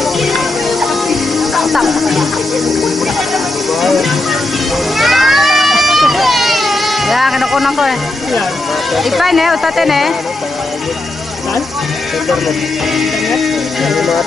Stop. Ya, kinukunan ko ya, eh. Ipan eh, utatin eh.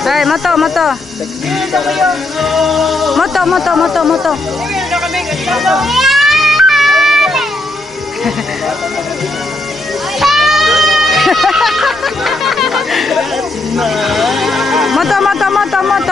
Ay, moto, moto. Moto, moto, moto, moto. Hahaha. またまともたまたまとい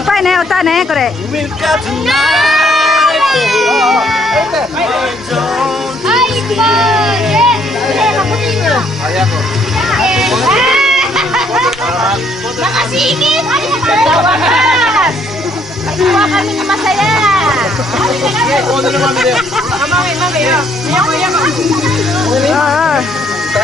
っぱいねおたねこれは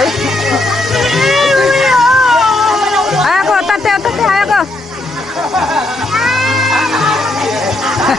い。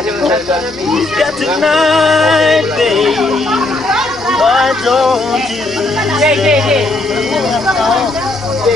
Who's got tonight, babe? Why don't you stay?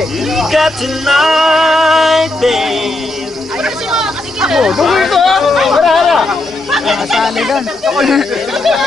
Who's got tonight, babe? Oh, dugo ito! Wala, wala!